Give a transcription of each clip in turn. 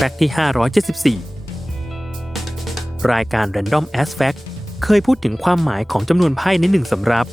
ฟกต์ที่ 574 รายการ Random As Fact เคยพูดถึงความหมายของจำนวนไพ่ในหนึ่งสำรับ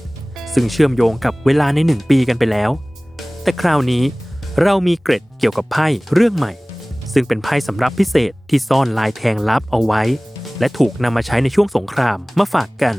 ซึ่งเชื่อมโยงกับเวลาในหนึ่งปีกันไปแล้ว แต่คราวนี้เรามีเกร็ดเกี่ยวกับไพ่เรื่องใหม่ ซึ่งเป็นไพ่สำรับพิเศษที่ซ่อนลายแทงลับเอาไว้ และถูกนำมาใช้ในช่วงสงครามมาฝากกัน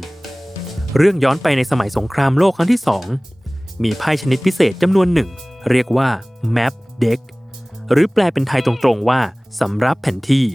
เรื่องย้อนไปในสมัยสงครามโลกครั้งที่ 2 มีไพ่ชนิดพิเศษจำนวนหนึ่งเรียกว่า Map Deck หรือแปลเป็นไทยตรงๆว่า สำรับแผนที่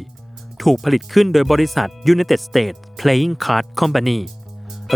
ถูกผลิตขึ้นโดยบริษัท United States Playing Card Company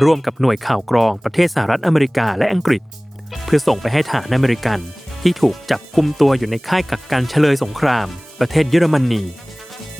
ร่วมกับหน่วยข่าวกรองประเทศสหรัฐอเมริกาและอังกฤษ เพื่อส่งไปให้ฐานอเมริกัน ที่ถูกจับกุมตัวอยู่ในค่ายกักกันเฉลยสงคราม ประเทศเยอรมนี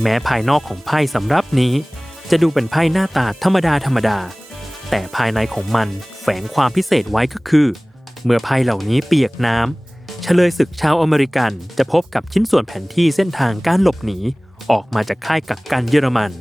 แม้ภายนอกของไพ่สำรับนี้ จะดูเป็นไพ่หน้าตาธรรมดาธรรมดา แต่ภายในของมันแฝงความพิเศษไว้ก็คือ เมื่อไพ่เหล่านี้เปียกน้ำ เชลยศึกชาวอเมริกันจะพบกับชิ้นส่วนแผนที่เส้นทางการหลบหนี ออกมาจากค่ายกักกันเยอรมัน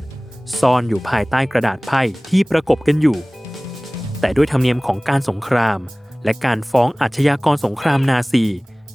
ซ่อนอยู่ภายใต้กระดาษไพ่ที่ประกบกันอยู่ แต่ด้วยธรรมเนียมของการสงคราม และการฟ้องอาชญากรสงครามนาซี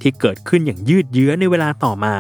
ที่เกิดขึ้นอย่างยืดเยื้อในเวลาต่อมา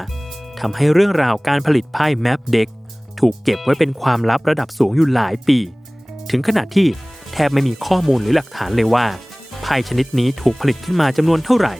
ทำให้เรื่องราวการผลิตไพ่ map deck ถูกเก็บไว้เป็นความลับระดับสูงอยู่หลายปี ถึงขนาดที่แทบไม่มีข้อมูลหรือหลักฐานเลยว่าไพ่ชนิดนี้ถูกผลิตขึ้นมาจำนวนเท่าไหร่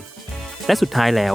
และสุดท้ายแล้ว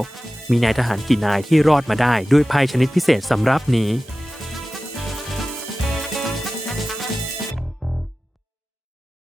มีนายทหารกี่นายที่รอดมาได้ด้วยภัยชนิดพิเศษสำรับนี้